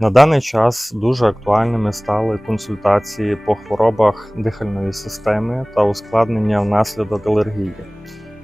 На даний час дуже актуальними стали консультації по хворобах дихальної системи та ускладнення внаслідок алергії.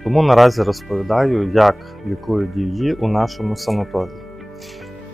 Тому наразі розповідаю, як лікують її у нашому санаторії.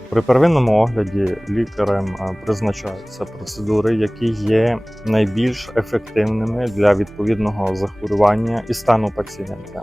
При первинному огляді лікарем призначаються процедури, які є найбільш ефективними для відповідного захворювання і стану пацієнта.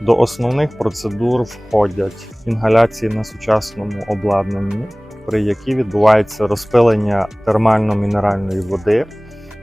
До основних процедур входять інгаляції на сучасному обладнанні, при якій відбувається розпилення термально-мінеральної води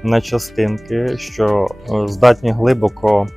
на частинки, що е, здатні глибоко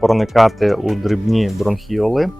проникати у дрібні бронхіоли,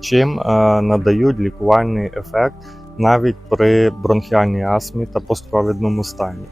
чим е, надають лікувальний ефект навіть при бронхіальній астмі та постковідному стані.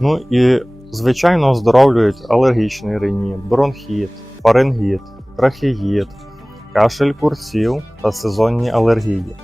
Ну і звичайно оздоровлюють алергічний риніт, бронхіт, фарингіт, трахеїд, кашель курців та сезонні алергії.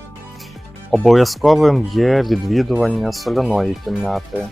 Обов'язковим є відвідування соляної кімнати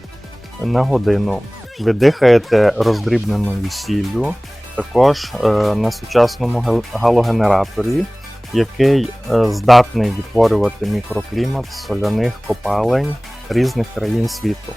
на годину. Ви дихаєте роздрібненою сіллю, також е, на сучасному галогенераторі, який е, здатний відтворювати мікроклімат соляних копалень різних країн світу.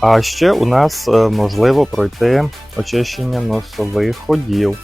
А ще у нас е, можливо пройти очищення носових ходів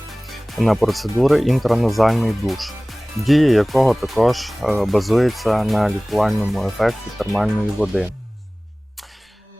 на процедури інтраназальний душ, дія якого також е, базується на лікувальному ефекті термальної води.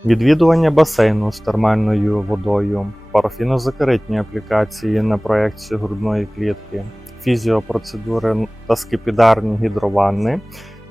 Відвідування басейну з термальною водою, парафінозакаритні аплікації на проекцію грудної клітки, фізіопроцедури та скипідарні гідрованни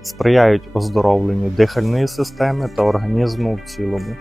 сприяють оздоровленню дихальної системи та організму в цілому.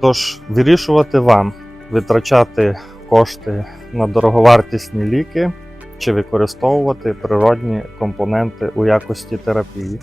Тож вирішувати вам витрачати кошти на дороговартісні ліки чи використовувати природні компоненти у якості терапії.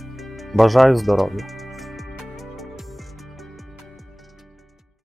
Бажаю здоров'я!